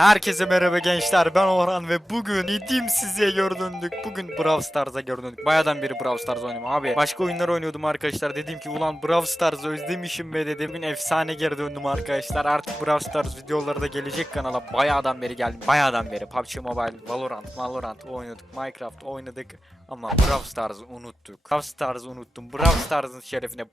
Herkese merhaba gençler ben Orhan ve bugün idim size geri döndük. Bugün Brawl Stars'a geri döndük. Bayağıdan beri Brawl Stars oynuyorum abi. Başka oyunlar oynuyordum arkadaşlar. Dedim ki ulan Brawl Stars'ı özlemişim be dedim. Bugün efsane geri döndüm arkadaşlar. Artık Brawl Stars videoları da gelecek kanala. Bayağıdan beri geldim. Bayağıdan beri PUBG Mobile, Valorant, Valorant oynadık. Minecraft oynadık. Ama Brawl Stars'ı unuttuk. Brawl Stars'ı unuttum. Brawl Stars'ın şerefine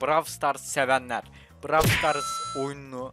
Brawl Stars sevenler. Brawl Stars oyununu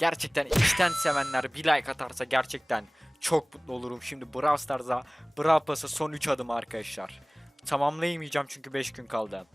gerçekten içten sevenler bir like atarsa gerçekten çok mutlu olurum. Şimdi Brawl Stars'a Brawl Pass'a son 3 adım arkadaşlar. Tamamlayamayacağım çünkü 5 gün kaldı.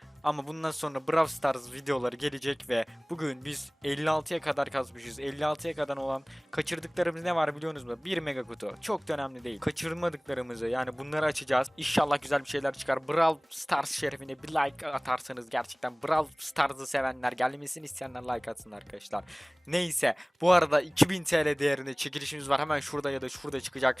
Ama bundan sonra Brawl Stars videoları gelecek ve bugün biz 56'ya kadar kazmışız. 56'ya kadar olan kaçırdıklarımız ne var biliyorsunuz mu? 1 mega kutu. Çok da önemli değil. Kaçırmadıklarımızı yani bunları açacağız. İnşallah güzel bir şeyler çıkar. Brawl Stars şerefine bir like atarsanız gerçekten Brawl Stars'ı sevenler gelmesini isteyenler like atsın arkadaşlar. Neyse bu arada 2000 TL değerinde çekilişimiz var. Hemen şurada ya da şurada çıkacak.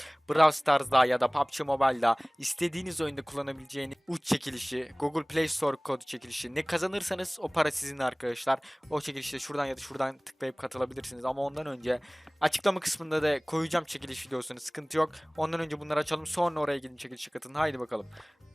Brawl Stars'da ya da PUBG Mobile'da istediğiniz oyunda kullanabileceğiniz uç çekilişi, Google Play Store kodu çekilişi. Ne kazanırsanız o para sizin arkadaşlar. O çekilişte şuradan ya da şuradan tıklayıp katılabilirsiniz. Ama ondan önce açıklama kısmında da koyacağım çekiliş videosunu. Sıkıntı yok. Ondan önce bunları açalım. Sonra oraya gidin çekilişe katılın. Haydi bakalım.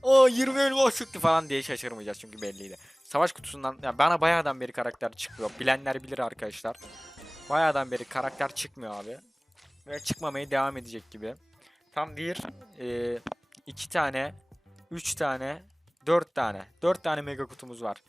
Aa 20 elma çıktı falan diye şaşırmayacağız çünkü belliydi. Savaş kutusundan ya bana bayağıdan beri karakter çıkmıyor. Bilenler bilir arkadaşlar. Bayağıdan beri karakter çıkmıyor abi. Ve çıkmamaya devam edecek gibi. Tam bir, e, iki tane, üç tane, dört tane. Dört tane mega kutumuz var.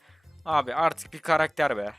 Abi artık bir karakter be.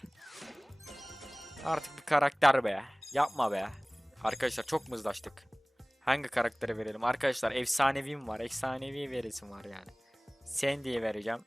Artık bir karakter be. Yapma be. Arkadaşlar çok mızlaştık. Hangi karaktere verelim? Arkadaşlar efsanevim var. Efsanevi veresim var yani. Sandy'ye vereceğim.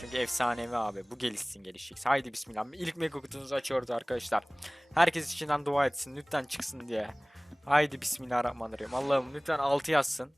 Çünkü efsanevi abi. Bu gelişsin gelişecek. Haydi bismillah. İlk mega kutunuzu açıyoruz arkadaşlar. Herkes içinden dua etsin. Lütfen çıksın diye. Haydi bismillahirrahmanirrahim. Allah'ım lütfen 6 yazsın.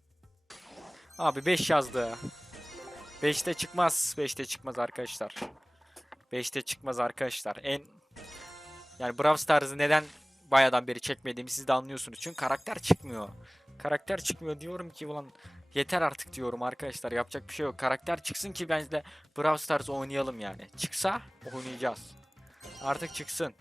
Abi 5 yazdı. 5'te çıkmaz. 5'te çıkmaz arkadaşlar. 5'te çıkmaz arkadaşlar. En yani Brawl Stars'ı neden bayağıdan beri çekmediğimi siz de anlıyorsunuz. Çünkü karakter çıkmıyor. Karakter çıkmıyor diyorum ki ulan yeter artık diyorum arkadaşlar. Yapacak bir şey yok. Karakter çıksın ki ben de Brawl Stars oynayalım yani. Çıksa oynayacağız. Artık çıksın.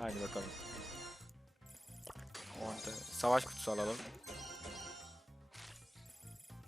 Haydi bakalım. Savaş kutusu alalım.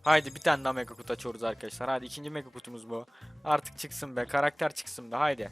Haydi bir tane daha mega kutu açıyoruz arkadaşlar. Hadi ikinci mega kutumuz bu. Artık çıksın be. Karakter çıksın be. Haydi.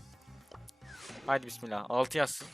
Haydi bismillah. 6 yazsın.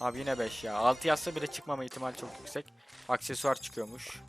Abi yine 5 ya. 6 yazsa bile çıkmama ihtimali çok yüksek. Aksesuar çıkıyormuş.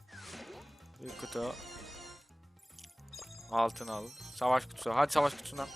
Büyük kutu. Altın al. Savaş kutusu. Hadi savaş kutusundan.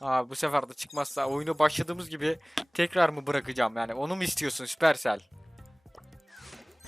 Aa bu sefer de çıkmazsa oyunu başladığımız gibi tekrar mı bırakacağım yani onu mu istiyorsun Supercell?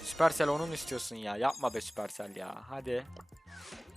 Supercell onu mu istiyorsun ya? Yapma be Supercell ya. Hadi.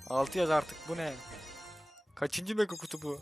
6 yaz artık bu ne? Kaçıncı mega kutu bu?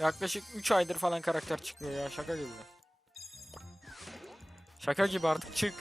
Yaklaşık 3 aydır falan karakter çıkmıyor ya şaka gibi. Şaka gibi artık çık.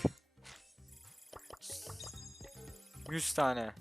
100 tane.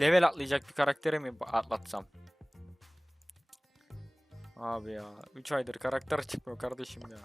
Level atlayacak bir karaktere mi atlatsam? Abi ya 3 aydır karakter çıkmıyor kardeşim ya.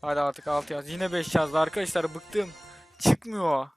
Hadi artık 6 yaz. Yine 5 yazdı arkadaşlar bıktım. Çıkmıyor.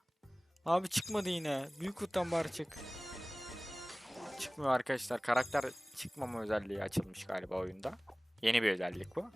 Abi çıkmadı yine. Büyük kuttan bari çık. Çıkmıyor arkadaşlar. Karakter çıkmama özelliği açılmış galiba oyunda. Yeni bir özellik bu.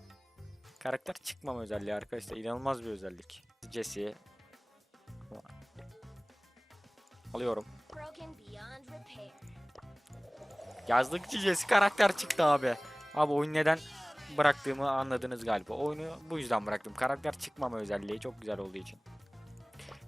Karakter çıkmama özelliği arkadaşlar. İnanılmaz bir özellik. Jesse. Alıyorum. Yazdıkça Jesse karakter çıktı abi. Abi oyun neden bıraktığımı anladınız galiba. Oyunu bu yüzden bıraktım. Karakter çıkmama özelliği çok güzel olduğu için.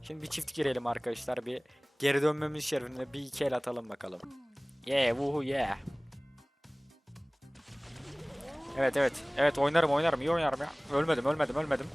Şimdi bir çift girelim arkadaşlar. Bir geri dönmemiz şerefine bir iki el atalım bakalım. Yeah, woohoo yeah. Evet evet. Evet oynarım oynarım. iyi oynarım ya. Ölmedim ölmedim ölmedim.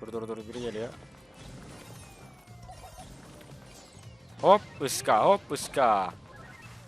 Dur dur dur biri geliyor. Hop ıska hop ıska.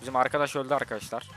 Bizim arkadaş öldü arkadaşlar.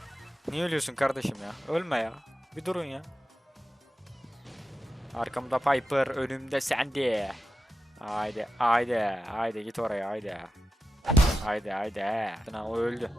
Niye ölüyorsun kardeşim ya? Ölme ya. Bir durun ya. Arkamda Piper, önümde Sandy. Haydi, haydi, haydi git oraya, haydi. Haydi, haydi. Ha, o öldü.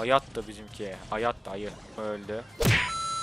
Ayat da bizimki. Ayat da ayı. Öldü.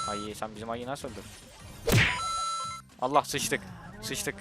Ayı, sen bizim ayı nasıl öldürdün? Allah sıçtık. Sıçtık.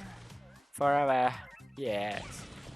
Forever. Yes.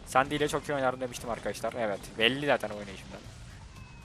Sandy ile çok iyi oynarım demiştim arkadaşlar. Evet. Belli zaten oynayışımdan.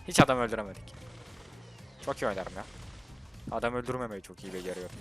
Hiç adam öldüremedik. Çok iyi oynarım ya. Adam öldürmemeyi çok iyi beceriyorum.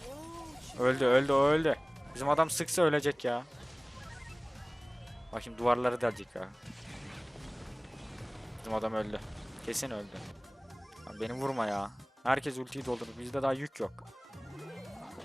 Öldü öldü öldü. Bizim adam sıksa ölecek ya. Bak şimdi duvarları delecek ya. Bizim adam öldü. Kesin öldü. Lan beni vurma ya. Herkes ultiyi doldurdu. Bizde daha yük yok.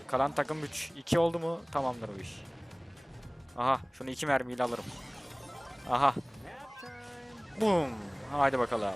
Kalan takım 3. 2 oldu mu tamamdır bu iş. Aha şunu iki mermiyle alırım. Aha. Boom. Haydi bakalım.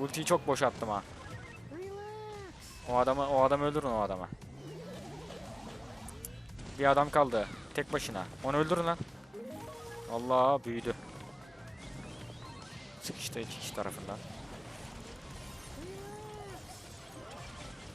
Ultiyi çok boş attım ha. O adamı o adam öldürün o adamı. Bir adam kaldı. Tek başına. Onu öldürün lan. Allah büyüdü. Sıkıştı iki kişi tarafından.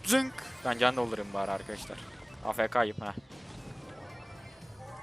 Zınk. Ben can doldurayım bari arkadaşlar. AFK'yım ha.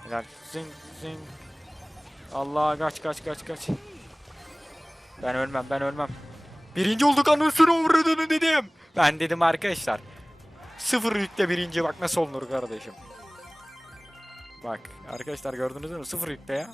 Helal. Zınk zınk. Allah kaç kaç kaç kaç. Ben ölmem ben ölmem. Birinci olduk anasını uğradığını dedim. Ben dedim arkadaşlar. Sıfır yükte birinci bak nasıl olunur kardeşim. Bak arkadaşlar gördünüz mü? Sıfır yükte ya.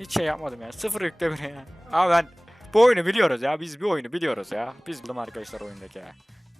Hiç şey yapmadım ya. Sıfır yükte bir ya. Ama ben bu oyunu biliyoruz ya. Biz bir oyunu biliyoruz ya. Biz buldum arkadaşlar oyundaki ya.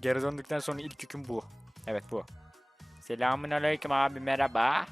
Geri döndükten sonra ilk yüküm bu. Evet bu. Selamun aleyküm abi merhaba.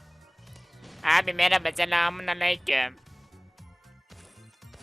Abi merhaba selamun aleyküm.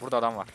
Burada adam var.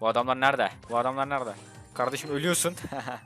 Bu adamlar nerede? Bu adamlar nerede? Kardeşim ölüyorsun.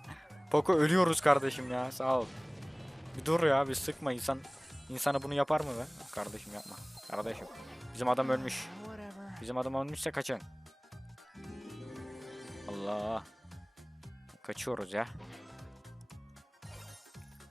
Poco ölüyoruz kardeşim ya. Sağ ol. Bir dur ya bir sıkma insan. insana bunu yapar mı be? Kardeşim yapma. Kardeşim. Bizim adam ölmüş. Bizim adam ölmüşse kaçın. Allah. Kaçıyoruz ya.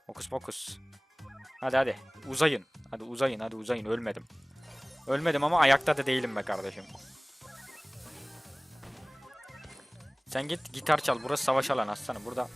Fokus fokus. Hadi hadi. Uzayın. Hadi uzayın hadi uzayın. Ölmedim. Ölmedim ama ayakta da değilim be kardeşim. Sen git gitar çal. Burası savaş alanı aslanım. Burada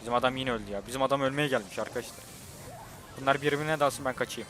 Bizim adam yine öldü ya. Bizim adam ölmeye gelmiş arkadaşlar. Bunlar birbirine dalsın ben kaçayım.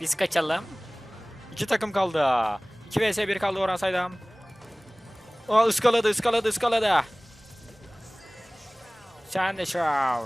Biz kaçalım. İki takım kaldı. 2 vs 1 kaldı Orhan Saydam. Aa ıskaladı ıskaladı ıskaladı. Sen de şav.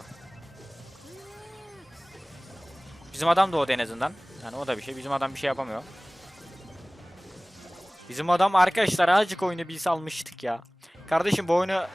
Bizim adam doğdu en azından. Yani o da bir şey. Bizim adam bir şey yapamıyor. Bizim adam arkadaşlar azıcık oyunu biz almıştık ya. Kardeşim bu oyunu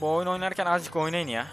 Bu oyun oynarken azıcık oynayın ya.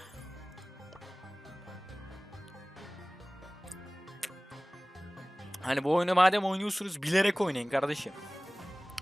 Hani bu oyunu madem oynuyorsunuz bilerek oynayın kardeşim.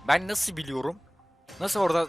Ben nasıl biliyorum? Nasıl orada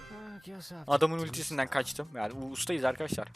adamın ultisinden kaçtım? Yani ustayız arkadaşlar.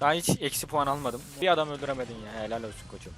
Daha hiç eksi puan almadım. Bir adam öldüremedin ya. Helal olsun koçum.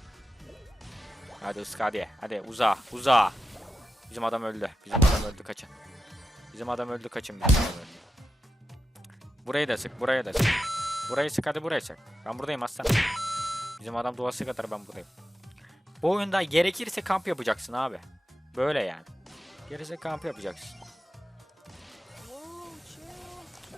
Hadi ıska hadi. Hadi uza uza. Bizim adam öldü. Bizim adam öldü kaçın. Bizim adam öldü kaçın bizim adam öldü. Burayı da sık buraya da sık. Burayı sık hadi burayı sık. Ben buradayım aslan. Bizim adam duası kadar ben buradayım. Bu oyunda gerekirse kamp yapacaksın abi. Böyle yani. Gerekirse kamp yapacaksın.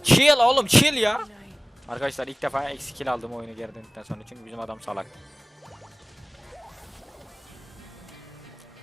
Chill oğlum chill ya. Arkadaşlar ilk defa eksi kill aldım oyunu geri döndükten sonra çünkü bizim adam salak.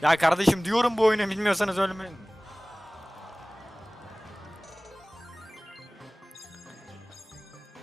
Ya kardeşim diyorum bu oyunu bilmiyorsanız ölmeyin.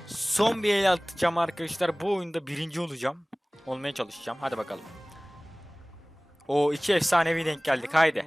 Son bir el atacağım arkadaşlar. Bu oyunda birinci olacağım. Olmaya çalışacağım. Hadi bakalım. O iki efsanevi denk geldik. Haydi.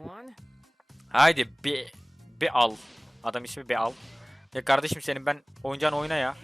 Haydi bir bir al. Adam ismi bir al. Ya kardeşim senin ben oyuncağın oyna ya.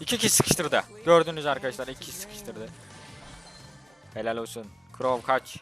İki kişi sıkıştırdı. Gördünüz arkadaşlar iki kişi sıkıştırdı. Helal olsun. Krov kaç.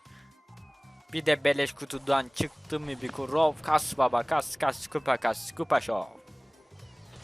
Bir de beleş kutudan çıktı mı bir Krov kas baba kas kas kupa kas kupa show.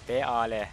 BAL.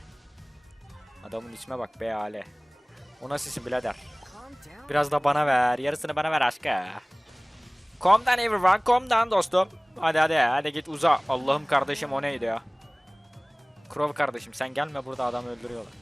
Adamın isme bak BAL. O nasıl isim birader? Biraz da bana ver. Yarısını bana ver aşkı. Calm down everyone. Calm down dostum. Hadi hadi hadi git uza. Allah'ım kardeşim o neydi ya? Crow kardeşim sen gelme burada adam öldürüyorlar.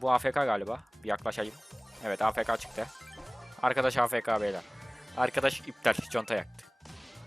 Bu AFK galiba. Bir yaklaşayım. Evet AFK çıktı. Arkadaş AFK beyler. Arkadaş iptal. Conta yaktı.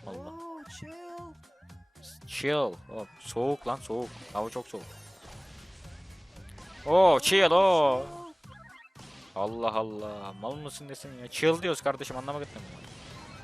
Allah. Chill. Oh, soğuk lan soğuk. Hava çok soğuk. Oo chill o. Allah Allah. Mal mısın desin ya. Chill diyoruz kardeşim anlamadım.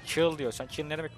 Chill diyor. Sen chill ne demek?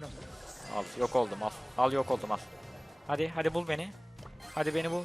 Al yok oldum al. Al yok oldum al. Hadi hadi bul beni. Hadi beni bul.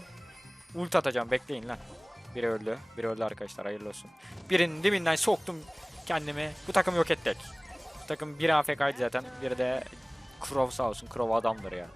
Ult atacağım bekleyin lan. Biri öldü. Biri öldü arkadaşlar hayırlı olsun. Birinin dibinden soktum kendimi. Bu takım yok ettik. Bu takım bir AFK'ydı zaten. Biri de Crow sağ olsun. Crow adamdır ya.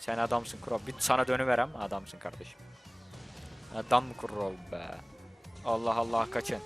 Sen adamsın Crow. Bir sana dönüverem adamsın kardeşim. Adam oldu be? Allah Allah kaçın.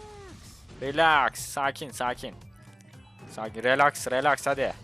Relax, sakin, sakin. Sakin, relax, relax hadi.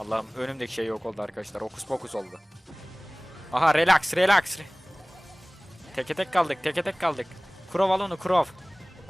Allah'ım önümdeki şey yok oldu arkadaşlar. Okus pokus oldu. Aha relax, relax. Teke tek kaldık, teke tek kaldık. Kurov al onu, Kurov.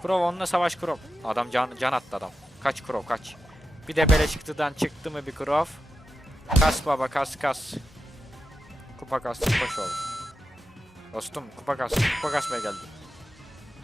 Kurov onunla savaş Kurov. Adam can, can attı adam. Kaç Kurov, kaç. Bir de bele çıktıdan çıktı mı bir Kurov. Kas baba, kas kas. Kupa kas, kupa şov. Dostum kupa kas, kupa kasmaya geldim.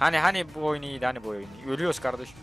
Hani hani bu oyun iyiydi hani bu oyun. Ölüyoruz kardeş.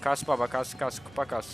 Kas baba kas kas kupa kas.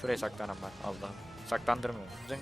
Şuraya saklanam ben Allah'ım. Saklandırmıyor. Zing.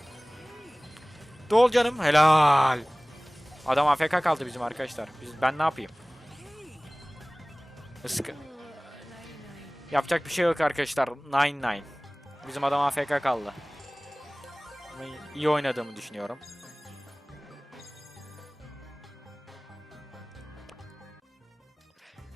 Dol canım helal. Adam AFK kaldı bizim arkadaşlar. Biz ben ne yapayım? Iskı. Yapacak bir şey yok arkadaşlar. 9-9. Bizim adam AFK kaldı. İyi oynadığımı düşünüyorum.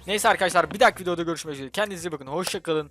Neyse arkadaşlar bir dahaki videoda görüşmek üzere. Kendinize bakın. Hoşça kalın.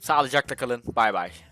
Sağlıcakla kalın. Bay bay.